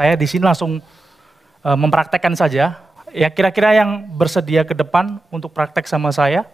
Saya di sini langsung uh, mempraktekkan saja. Ya kira-kira yang bersedia ke depan untuk praktek sama saya.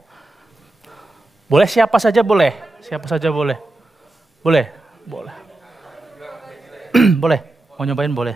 Boleh siapa saja boleh. Siapa saja boleh. Boleh. Boleh. boleh. Mau nyobain boleh.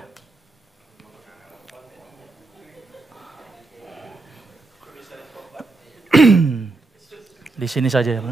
di sini saja ya.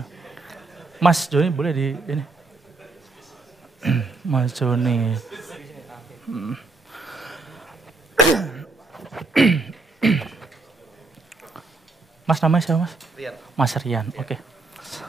Mas Joni boleh di ini. Mas Joni. Mas namanya siapa mas? Rian. Mas Rian, oke. Okay.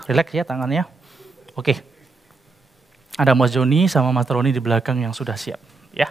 Relax ya tangannya. Oke. Okay. Ada Mas Joni sama Mas Roni di belakang yang sudah siap. Ya.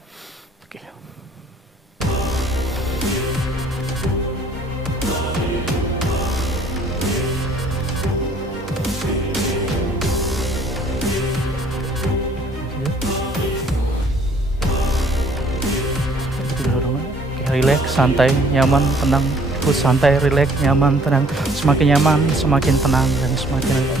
Relax, santai, nyaman, tenang, terus santai, relax, nyaman, tenang, semakin nyaman, semakin tenang dan semakin relax.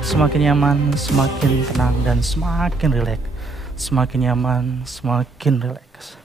Semakin nyaman, semakin tenang dan semakin relax. Semakin nyaman, semakin relax.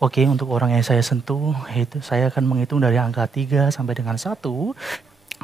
Oke, untuk orang yang saya sentuh, itu saya akan menghitung dari angka 3 sampai dengan 1.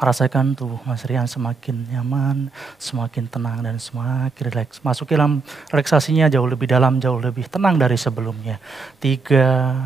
Rasakan tuh Mas Rian semakin nyaman, semakin tenang dan semakin rileks. Masuk dalam relaksasinya jauh lebih dalam, jauh lebih tenang dari sebelumnya. Tiga,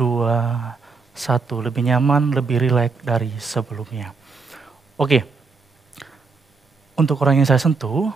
dua, satu. Lebih nyaman, lebih rileks dari sebelumnya. Oke, untuk orang yang saya sentuh,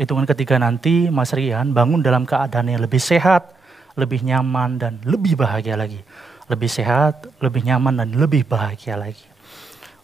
hitungan ketiga nanti Mas Rian bangun dalam keadaan yang lebih sehat, lebih nyaman, dan lebih bahagia lagi. Lebih sehat, lebih nyaman, dan lebih bahagia lagi.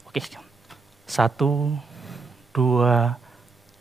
Oke, satu, dua,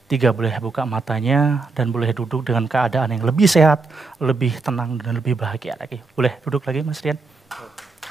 tiga boleh buka matanya dan boleh duduk dengan keadaan yang lebih sehat, lebih tenang, dan lebih bahagia lagi. Boleh duduk lagi Mas Rian?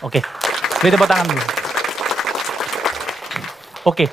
Oke, beri tepuk tangan dulu. Oke,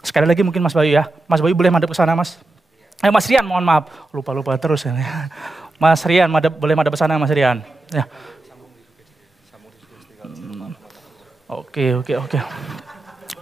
sekali lagi mungkin Mas Bayu ya. Mas Bayu boleh madep ke sana Mas. Ayo Mas Rian, mohon maaf. Lupa-lupa terus ya. Mas Rian, madep, boleh madep ke sana Mas Rian. Ya. Oke, oke, oke.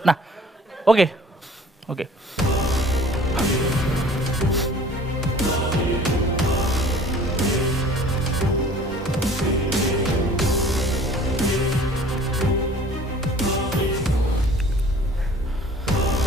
Nah, oke, oke.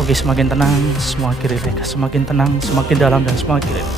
Oke, semakin tenang, semakin rileks, semakin tenang, semakin dalam dan semakin rileks.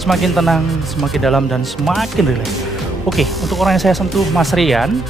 Semakin tenang, semakin dalam dan semakin rileks. Oke, untuk orang yang saya sentuh Mas Rian,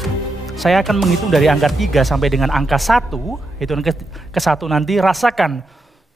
saya akan menghitung dari angka 3 sampai dengan angka 1. Itu ke, ke 1 nanti rasakan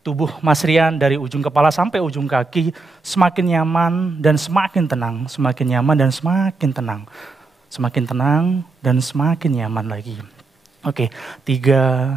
tubuh Mas Rian dari ujung kepala sampai ujung kaki semakin nyaman dan semakin tenang, semakin nyaman dan semakin tenang. Semakin tenang dan semakin nyaman lagi. Oke, tiga,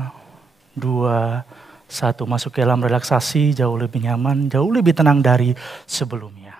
dua, satu, masuk ke dalam relaksasi jauh lebih nyaman, jauh lebih tenang dari sebelumnya.